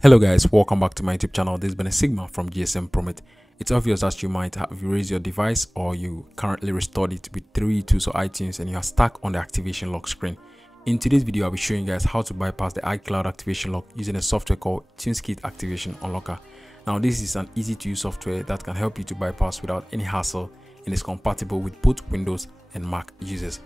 Hello guys, welcome back to my YouTube channel. This has been a Sigma from GSM Promit. It's obvious that you might have erased your device or you currently restored it with 3 tools or iTunes and you are stuck on the activation lock screen. In today's video, I'll be showing you guys how to bypass the iCloud activation lock using a software called TuneSkit Activation Unlocker. Now this is an easy to use software that can help you to bypass without any hassle and is compatible with both Windows and Mac users.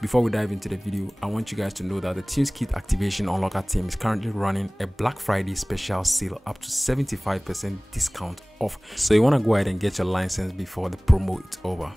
Before we dive into the video, I want you guys to know that the TuneSkit Activation Unlocker team is currently running a Black Friday special sale up to 75% discount off. So you want to go ahead and get your license before the promo is over.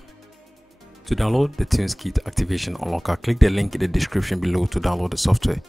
To download the TuneSkit Activation Unlocker, click the link in the description below to download the software.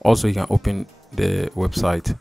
Also, you can open the website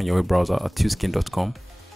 on your web browser at tuneskin.com.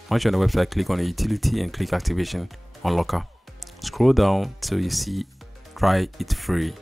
Once you're on the website, click on the utility and click Activation Unlocker. Scroll down till you see Try It Free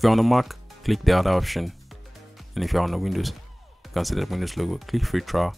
if you're on a Mac, click the other option. And if you're on a Windows, you can see the Windows logo, click free trial,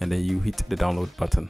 and then you hit the download button.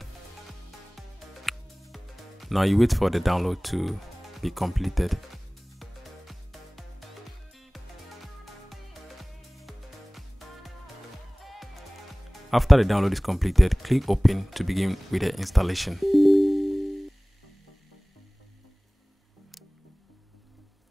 Now you wait for the download to be completed. After the download is completed, click open to begin with the installation.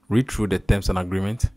Read through the terms and agreement.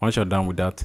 Once you're done with that,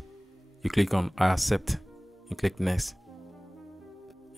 you click on I accept and click next.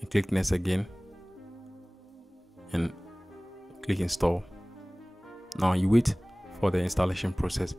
And click next again and click install. Now you wait for the installation process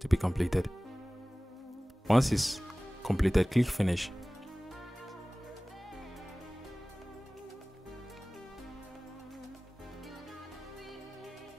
to be completed. Once it's completed, click finish.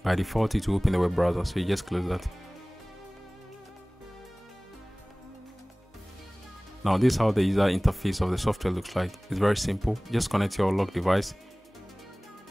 By default, it will open the web browser, so you just close that. Now this is how the user interface of the software looks like. It's very simple. Just connect your lock device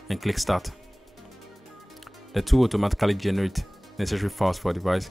and click start. The tool automatically generates necessary files for our device.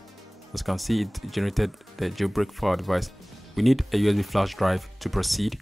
As you can see, it generated the jailbreak for our device. We need a USB flash drive to proceed.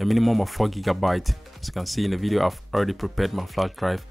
A minimum of 4 gigabyte. As you can see in the video, I've already prepared my flash drive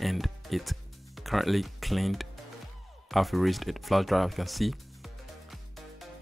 and it currently cleaned. I've erased it. flash drive, as you can see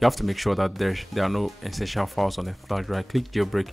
you have to make sure that there there are no essential files on the flash drive click jailbreak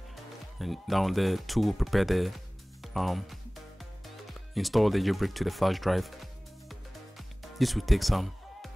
and down the tool prepare the um, install the jailbreak to the flash drive. This will take some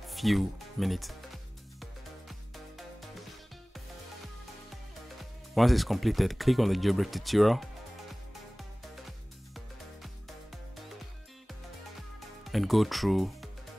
few minutes. Once it's completed click on the jailbreak tutorial. And go through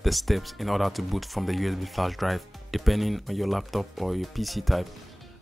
the steps in order to boot from the USB flash drive depending on your laptop or your PC type.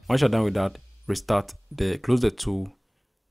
Once you're done with that, restart the close the tool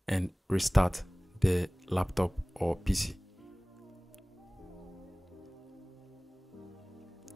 and restart the laptop or PC.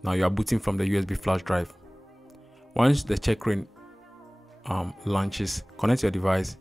Now you are booting from the USB flash drive. Once the checkra1n um, launches, connect your device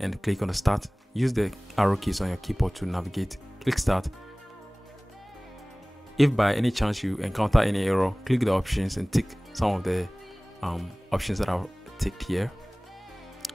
and click on the start. Use the arrow keys on your keyboard to navigate. Click start if by any chance you encounter any error, click the options and tick some of the um, options that are ticked here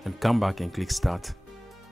and come back and click start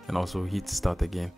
and also hit start again.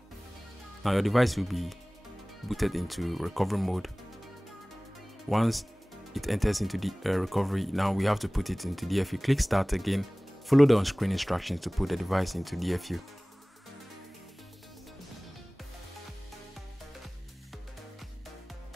Now your device will be booted into recovery mode. Once it enters into the uh, recovery, now we have to put it into DFU. Click start again, follow the on-screen instructions to put the device into DFU.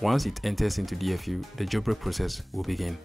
Once it enters into DFU, the jailbreak process will begin.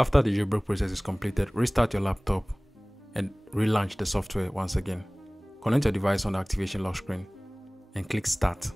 After the jailbreak process is completed, restart your laptop and relaunch the software once again. Connect your device on the activation lock screen and click start.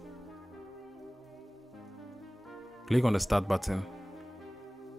Click on the start button,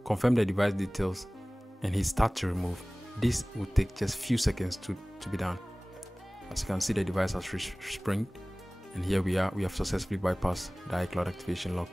confirm the device details and hit start to remove. This will take just few seconds to, to be done. As you can see the device has spring and here we are, we have successfully bypassed the iCloud activation lock.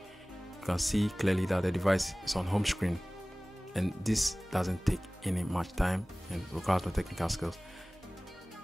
You can see clearly that the device is on home screen and this doesn't take any much time and requires no technical skills.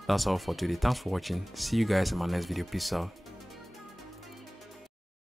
That's all for today. Thanks for watching. See you guys in my next video. Peace out